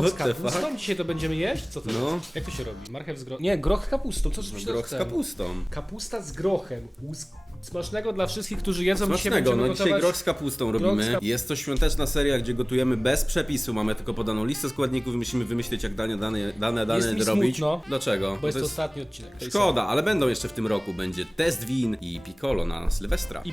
Groch z What the kapustą? Dzisiaj to będziemy jeść? Co to No. jest? Jak to się robi? Marchew z grochem? Nie, groch z kapustą. Co to Groch z kapustą. Kapusta z grochem. Łus- Smacznego dla wszystkich, którzy jedzą. Dzisiaj Smacznego, będziemy no dzisiaj groch z kapustą robimy. z kap- Jest to świąteczna seria, gdzie gotujemy bez przepisu. Mamy tylko podaną listę składników i musimy wymyślić, jak dane, dane, dane, dane Jest robić. smutno, Dlaczego? Bo jest to to jest... ostatni odcinek. Szkoda, ale będą jeszcze w tym roku. Będzie test win i piccolo na Sylwestra. I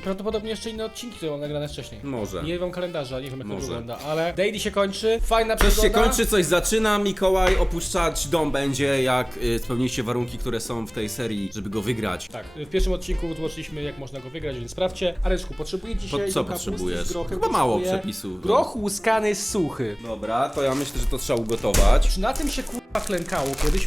prawdopodobnie jeszcze inne odcinki, które mam nagrane wcześniej. Może. Nie mam kalendarza, nie wiem jak to Może. wygląda, ale daily się kończy, fajna Coś przygoda. się kończy, coś zaczyna. Mikołaj opuszczać dom będzie, jak y, spełniliście warunki, które są w tej serii, żeby go wygrać. Tak, w pierwszym odcinku tłumaczyliśmy jak można go wygrać, więc sprawdźcie. Areczku, potrzebuję dzisiaj Po co do kapusty potrzebujesz? z grochem, Chyba mało potrzebuję przepisów. Groch łuskany suchy. Dobra, to ja myślę, że to trzeba ugotować. Czy na tym się kurwa klękało kiedyś?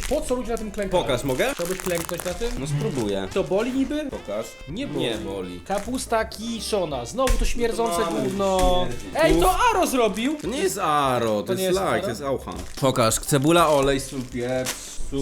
Po co ludzie na tym klękają? Pokaż, mogę? Chciałbyś klęknąć na tym? No spróbuję. To boli niby? Pokaż. Nie boli. Nie boli. Kapusta kiszona, znowu to śmierdzące To mamy gówno. śmierdzi. Ej, to Aro zrobił! To nie jest aro, to, nie jest jest like, to jest auchan. Pokaż, cebula, olej, sól, pieprz,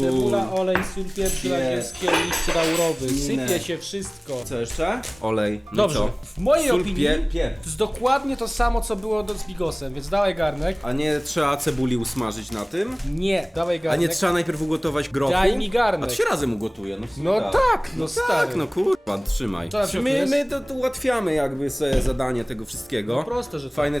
sól. Cebula, olej, sól, pieprz, Pie- żelazieckie, liść laurowy. Sypie się wszystko. Co jeszcze? Olej. No Dobrze, co? w mojej Sól, opinii pie- pieprz. to jest dokładnie to samo, co było do, z bigosem, więc dawaj garnek. A nie trzeba cebuli usmażyć na tym? Nie, dawaj A garnek. nie trzeba najpierw ugotować grochu? Daj mi garnek. A trzy razy ugotuję, no w sumie No tak. tak, no stary. Tak, no kurwa, trzymaj. Co środku my, jest? my to, to ułatwiamy jakby sobie zadanie tego wszystkiego. No proste, że to. Fajny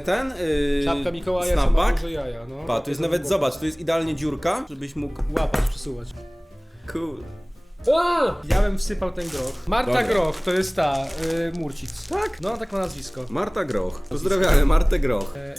ten, yy, Czapka Mikołaja, co ma snapback. duże jaja, no. Pa, tu jest nawet, zobacz, tu jest idealnie dziurka, żebyś mógł... Łapać, Cool. A! Ja bym wsypał ten groch. Marta Dobra. Groch, to jest ta, y, Murcic. Tak? No, tak ma nazwisko. Marta Groch. Pozdrawiamy, Martę Groch. E,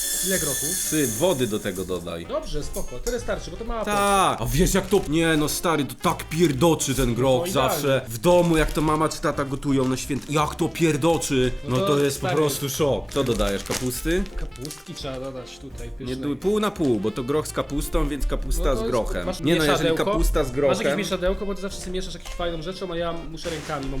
ile grochu? Ty, wody do tego dodaj. Dobrze, spoko, tyle starczy, bo to mała porcja. Tak, a wiesz jak to... Nie no stary, to tak pierdoczy ten groch No idealnie. zawsze. W domu jak to mama czy tata gotują na święta. Jak to pierdoczy. No No to to jest po stary. prostu szok. Co dodajesz, kapusty? Kapustki trzeba dodać tutaj, Nie, pysznej. pół na pół, bo to groch z kapustą, więc kapusta No to z jest- grochem. masz Nie no, jeżeli mieszadełko? kapusta z Masz jakieś grochem... mieszadełko, bo ty zawsze sobie mieszasz jakąś fajną rzeczą, a ja muszę rękami, mam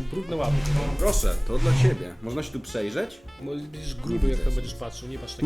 brudne łapy. Proszę, to dla ciebie. Można się tu przejrzeć? Bo Będziesz gruby, jak to będziesz patrzył, nie patrz tak.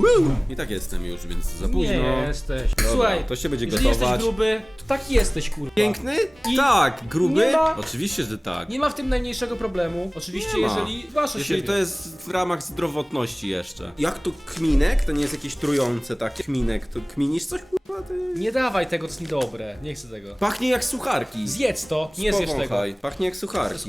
I tak jestem już, więc za późno. Nie jesteś. Dobra, Słuchaj, to się będzie jeżeli gotować. jesteś gruby, to tak jesteś, kurwa. Piękny? I tak. Gruby? nie ma- Oczywiście, że tak. Nie ma w tym najmniejszego problemu. Oczywiście, Nie ma. jeżeli dbasz o Jeśli siebie. to jest w ramach zdrowotności jeszcze. Jak to kminek? To nie jest jakieś trujące takie. Kminek, to kminisz coś kurwa? Ty... Nie dawaj tego, to jest niedobre. Nie chcę tego. Pachnie jak sucharki. Zjedz to, nie zjesz tego. Powąchaj. Pachnie jak To sucharki. jest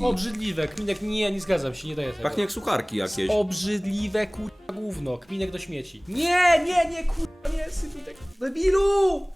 obrzydliwe. Kminek, nie, nie zgadzam się, nie daję tego. Pachnie jak sucharki jakieś. Obrzydliwe kurwa gówno, kminek do śmieci. Nie, nie, nie, kurwa, nie, sypuj tak. Debilu!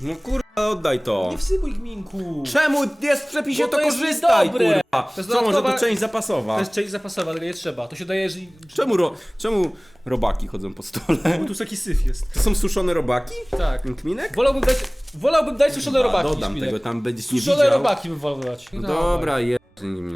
No kurwa, oddaj to. Nie wsypuj gminku. Czemu jest w przepisie, Bo to, to jest korzystaj, niedobre. kurwa. To jest Co, może dodatkowa- to część zapasowa? To jest część zapasowa, ale nie trzeba. To się daje, jeżeli... Czemu, ro... Czemu robaki chodzą po stole? Bo tu taki syf jest. To są suszone robaki? Tak. Kminek? Wolałbym dać, wolałbym dać suszone robaki dodam tego, tam będziesz nie Suszone widział. robaki bym wolał dać. No dobra, je...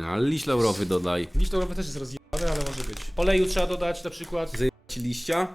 ale liść laurowy dodaj. Liść laurowy też jest rozjebany, ale może być. Oleju trzeba dodać na przykład. Ci liścia?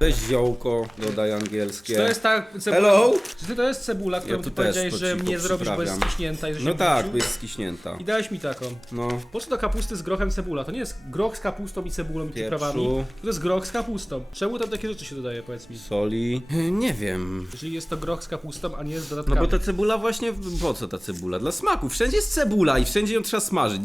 Weź ziołko, dodaj angielskie. Czy to jest ta cebula? Hello? Czy to jest cebula, którą Ja ty powiedziałeś, że mnie zrobisz, bo jest przyprawiam. skiśnięta i że się No tak, wrócił? bo jest skiśnięta. I dałeś mi taką. No, Po co do kapusty z grochem cebula? To nie jest groch z kapustą i cebulą i Pieprzu. przyprawami. To jest groch z kapustą. Czemu tam takie rzeczy się dodaje, powiedz mi? soli. Nie wiem. Jeżeli jest to groch z kapustą, a nie z No dodatkami. bo ta cebula właśnie, po co ta cebula? Dla smaku. Wszędzie jest cebula i wszędzie ją trzeba smażyć.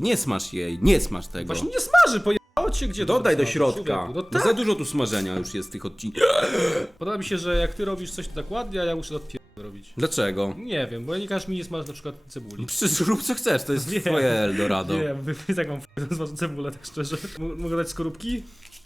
Nie smaż jej, nie smaż tego. Właśnie nie smaży, cię gdzie Dodaj do środka. No No tak. za dużo tu smażenia już jest tych odcinków. Podoba mi się, że jak ty robisz coś tak ładnie, a ja muszę odpier... robić. Dlaczego? Nie wiem, bo ja nie każesz mi nie smażyć na przykład cebuli. Przecież rób co chcesz, to jest Wiem. twoje Eldorado. Nie wiem, i tak mam f- smażę cebulę, tak szczerze. M- mogę dać skorupki?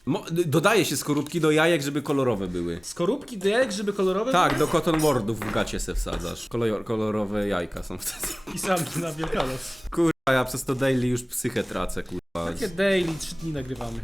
Mo- dodaje się skorupki do jajek, żeby kolorowe były. Skorupki do jajek, żeby kolorowe Tak, do cotton wordów w gacie se wsadzasz. Kolor, kolorowe jajka są wtedy. i samki na Wielkanoc. Kurwa, ja przez to daily już psychę tracę, kurwa. Takie daily, trzy dni nagrywamy.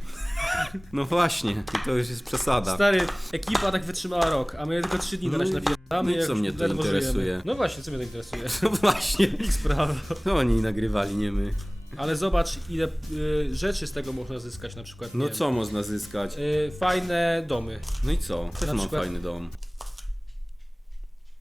No właśnie, i to już jest przesada. Stary, ekipa tak wytrzymała rok, a my tylko trzy dni na No razie i- napierdamy. no i jak co już mnie to ledwo żyjemy. interesuje? No właśnie, co mnie to interesuje? No właśnie, Ich sprawa. to oni nagrywali, nie my. Ale zobacz, ile y, rzeczy z tego można zyskać, na przykład. No nie co można zyskać? Wiem, y, fajne domy, No i co? Też Na mam przykład- fajny dom.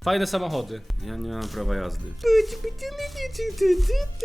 Fajne samochody. Ja nie mam prawa jazdy.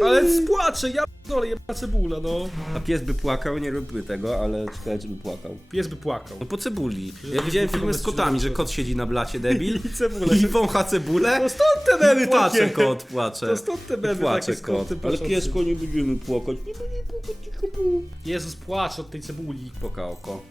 Ale spłaczę, ja dole jebana cebula, no. A pies by płakał, nie róbmy tego, ale czekaj, żeby płakał. Pies by płakał. No po cebuli. Ja widziałem filmy z kotami, że kot siedzi na blacie debil I cebulę. i wącha cebulę. No stąd te memy I płacze takie. kot, płacze. To stąd te memy Płacze takie kot. Ale piesko nie będziemy płakać. Nie będziemy płakać, było. Jezus płacze od tej cebuli. Poka oko.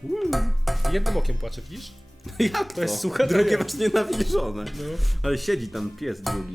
Jednym okiem płacze, widzisz? Jak to? jest suche, to Drugie nie. nawilżone. No. Ale siedzi tam pies drugi.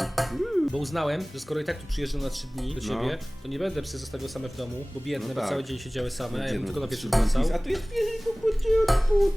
Bo uznałem, że skoro i tak tu przyjeżdżam na 3 dni do No. ciebie, to nie będę psy zostawiał same w domu, bo biedne No by tak. cały dzień siedziały same, a ja bym tylko na wieczór Trzy wracał. A tu jest pies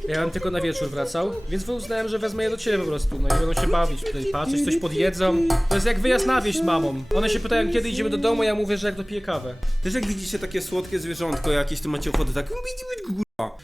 Ja bym tylko na wieczór wracał, więc uznałem, że wezmę je do ciebie po prostu, no i będą się bawić tutaj, patrzeć, coś podjedzą. To jest jak wyjazd na wieś z mamą. One się pytają, kiedy idziemy do domu, ja mówię, że jak dopiję kawę. Też jak widzicie takie słodkie zwierzątko jakieś, to macie ochotę tak...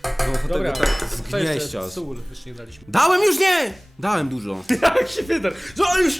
No ochotę Dobra, go tak co zgnieściać. Sól, jeszcze nie daliśmy. Dałem już nie! Dałem dużo. Jak się wydar? No już!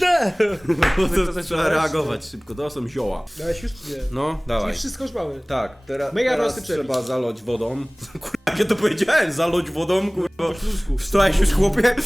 Bo to to zacząłeś? trzeba reagować szybko, to są zioła. Dałeś już czy nie? No, dawaj. Czyli wszystko już mamy. Tak, teraz, Mega teraz prosty przepis. trzeba zalać wodą. Kurwa, jak ja to powiedziałem, zalać wodą, kurwa. Po śluzku. Wstałeś już, chłopie?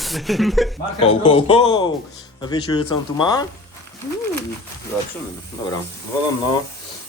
Ho, ho, ho! A wiecie, co on tu ma? Mm, zobaczymy. Dobra, wodą, no.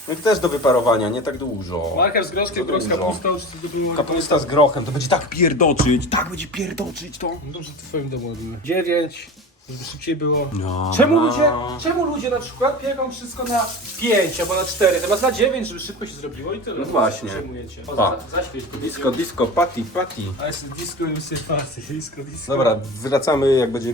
No i też do wyparowania, nie tak dużo. Marker z groszkiem, grosz z dużo. kapustą, czy to było... Kapusta z grochem, to będzie tak pierdoczyć, tak będzie pierdoczyć to. Dobrze, to w twoim domu robimy. Dziewięć, żeby szybciej było. No. Czemu ludzie, czemu ludzie na przykład pieką wszystko na 5 albo na 4, zamiast na 9, żeby szybko się zrobiło i tyle. No właśnie. Przejmujecie. O, Pa. za- Zaświeć go. Disco, disco, patty, patty. A jest disco i się pasy, disco, disco. Dobra, wracamy jak będzie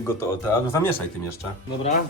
gotowe. A zamieszaj tym jeszcze. Dobra,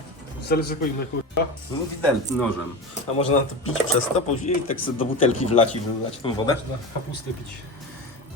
zaryzykujmy kurwa. No ewidentnie, nożem. A może nam to pić przez to później i tak sobie do butelki wlać i wylać tą wodę? Trzeba kapustę pić.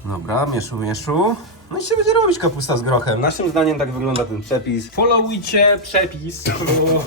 Dobra, mieszu, mieszu. No i się będzie robić kapusta z grochem. Naszym zdaniem tak wygląda ten przepis. Followujcie przepis, bo,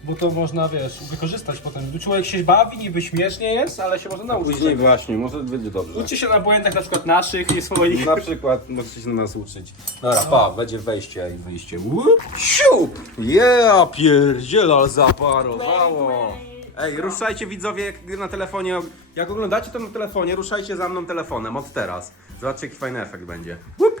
bo to można, wiesz, wykorzystać potem. Tu człowiek się bawi, niby śmiesznie jest, ale się można nauczyć. Później właśnie, może będzie dobrze. Uczcie się na błędach na przykład naszych, nie swoich. Na przykład możecie się na nas uczyć. Dobra, pa, będzie wejście i wyjście. Łup, siu! Yeah, pierdziela zaparowało. Ej, ruszajcie widzowie jak na telefonie. Jak oglądacie to na telefonie, ruszajcie za mną telefonem od teraz. Zobaczcie jaki fajny efekt będzie. Łup,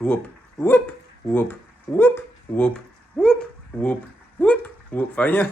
łup, łup, łup, łup, łup, łup, łup, łup, łup. Fajnie?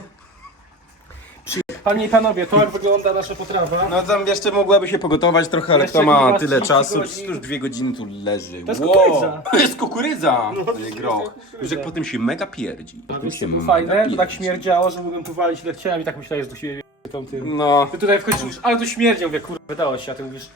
Panie i panowie, to jak wygląda nasza potrawa. No tam jeszcze mogłaby się pogotować trochę, ale Jeszcze kto ma tyle 30 czasu, godzin. przecież już dwie godziny tu leży. To jest kukurydza. To jest kukurydza! to nie jest groch. Już jak potem się mega pierdzi. Potem się mega fajne, to tak pierdzi. śmierdziało, że mogłem tu walić ile chciałem i tak myślałeś, że do siebie tą tym. No, Ty tutaj wchodzisz, mówisz, ale to śmierdział, mówię, kurwa, wydało się, a ty mówisz,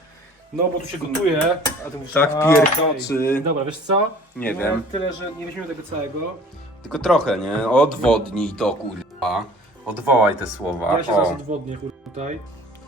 no bo tu się gotuje, a ty mówisz, Tak a, pierdoczy. okej. Dobra, wiesz co? Nie no, wiem. Tyle, że nie weźmiemy tego całego. tylko trochę, nie? Odwodnij to, kurwa. Odwołaj te słowa. Ja się zaraz O. odwodnię, kurwa, tutaj.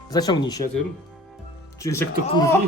Zaciągnij się tym. Czujesz jak to kurwi?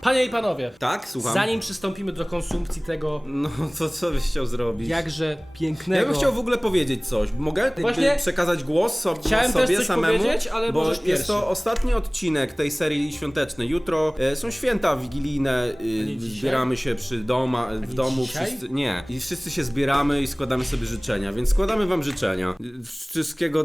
Panie i panowie, Tak, słucham. zanim przystąpimy do konsumpcji tego No, to co byś chciał zrobić? jakże pięknego... Ja bym chciał w ogóle powiedzieć coś. Mogę Właśnie- przekazać głos so Chciałem też sobie coś samemu? powiedzieć, ale bo możesz jest pierwszy. to ostatni odcinek tej serii świątecznej. Jutro e, są święta wigilijne, e, dzisiaj? zbieramy się przy doma, w domu, dzisiaj? wszyscy, nie. I wszyscy się zbieramy i składamy sobie życzenia, więc składamy wam życzenia. E, Wszystkiego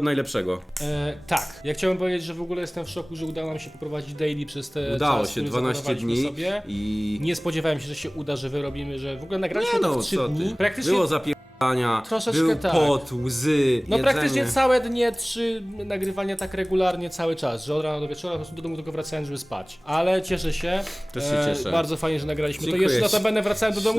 najlepszego. E, tak, ja chciałem powiedzieć, że w ogóle jestem w szoku, że udało nam się poprowadzić daily przez te Udało czas, się, który 12 zaplanowaliśmy dni Sobie. i... Nie spodziewałem się, że się uda, że wyrobimy, że w ogóle nagraliśmy Nie to no, w 3 co dni. ty. Praktycznie, Było zapierdania, Troszeczkę był tak. pot, łzy, no jedzenie. praktycznie całe dnie, trzy nagrywania tak regularnie cały czas, że od rana do wieczora po prostu do domu tylko wracałem, żeby spać. Ale cieszę się. E, Też się cieszę. Bardzo fajnie, że nagraliśmy Dziękuję to. Jeszcze ci. notabene wracałem do domu,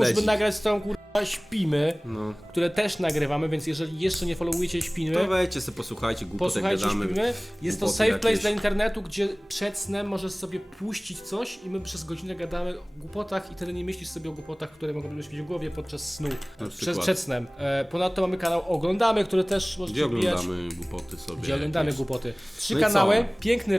żeby Śledzik. nagrać całą kurwa śpimy, No, które też nagrywamy, więc jeżeli jeszcze nie followujecie śpimy, to wejdźcie sobie, posłuchajcie, głupotek Posłuchajcie, gadamy. śpimy. Jest to safe place jakieś. dla internetu, gdzie przed snem możesz sobie puścić coś i my przez godzinę gadamy o głupotach i wtedy nie myślisz sobie o głupotach, które mogą mieć w głowie podczas snu. Na Przed, snem. E, ponadto mamy kanał Oglądamy, który też możecie Gdzie wbijać. oglądamy głupoty sobie? Gdzie oglądamy jakieś? głupoty. Trzy No kanały, piękny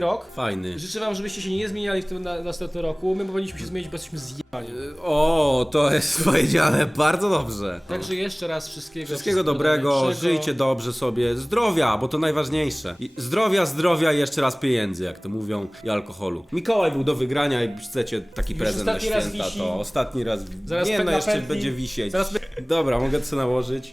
rok. Fajny. Życzę wam, żebyście się nie zmieniali w tym na, następnym roku. My powinniśmy się zmienić, bo jesteśmy zjebani. O, to jest powiedziane bardzo dobrze. Także jeszcze raz wszystkiego. Wszystkiego dobrego, żyjcie dobrze sobie, zdrowia, bo to najważniejsze. I zdrowia, zdrowia i jeszcze raz pieniędzy, jak to mówią, i alkoholu. Mikołaj był do wygrania i chcecie taki Już prezent na ostatni raz święta, wisi. to ostatni raz. Zaraz nie no, na jeszcze pętli. będzie wisieć. Zaraz. Dobra, mogę to sobie nałożyć.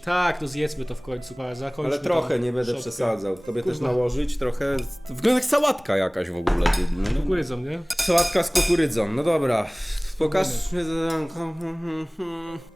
Tak, to zjedzmy to w końcu, pa, zakończmy Ale trochę, tą nie będę szopkę. przesadzał. Tobie też Kurwa. nałożyć trochę. Wygląda jak sałatka jakaś w ogóle. ty. No, no. Kukurydzą, nie? Sałatka z kukurydzą, no dobra. Pokaż.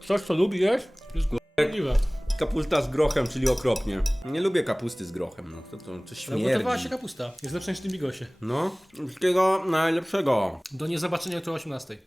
Ktoś, kto lubi jeść, jest. Kapusta z grochem, czyli okropnie. Nie lubię kapusty z grochem, no to, to, to Gotowała się śmierdzi. kapusta. Jest lepsza niż w tym bigosie. No, wszystkiego najlepszego. Do niezobaczenia jutro o 18.